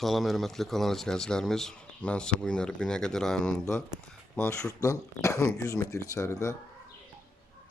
Salam hörmətli kanal izləyicilərimiz. Mən sizə bu günləri Binəqədi rayonunda marşrutdan 100 metr içəridə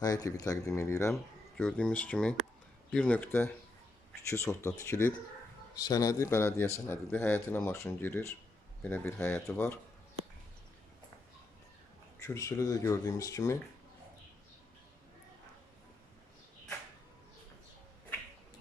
həyət evi təqdim edirəm. Gördüyünüz kimi 1.2 sotda tikilib. Sənədi bələdiyyə sənədidir. Həyətinə maşın girir. Belə bir həyəti var. Kürsülü də gördüyümüz kimi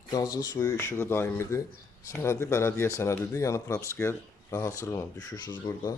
Qazlı suyu işığı daimidir. Sənədi bələdiyyə sənədidir. Yəni propiskaya rahatçılıqla düşürsüz burada.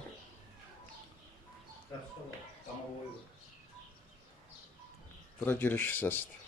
Bura giriş hissəsidir.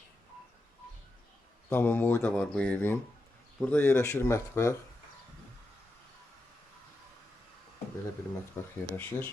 Damovoy da var bu evin. Burada yerləşir mətbəx. Belə bir mətbəx yerləşir.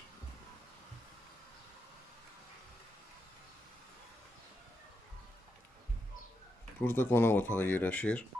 Burada qonaq otağı yerləşir.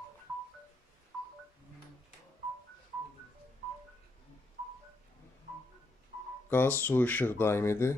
Qaz, su, işıq daimidir.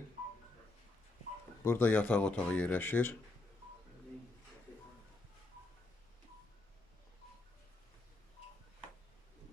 Burada yataq otağı yerləşir.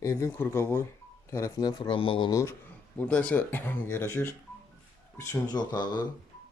Evin kurqavoy tərəfindən fırlanmaq olur. Burada isə yerləşir üçüncü otağı,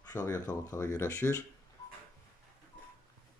uşaq yataq otağı yerləşir.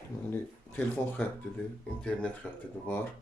Deməli, telefon xəttidir, internet xəttidir var.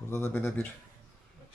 Burada da belə bir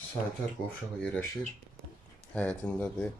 sanitar qovşağı yerləşir. Həyətindədir.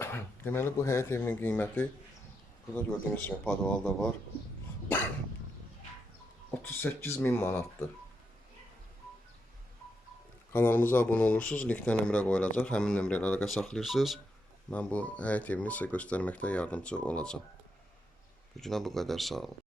Deməli bu həyət evinin qiyməti burada gördüyünüz kimi podval da var. 38 min manatdır. Kanalımıza abunə olursunuz, linkdə nömrə qoyulacaq. Həmin nömrəyə əlaqə saxlayırsınız. Mən bu həyət evini sizə göstərməkdə yardımcı olacağam. Gücüne bu kadar sağ olun.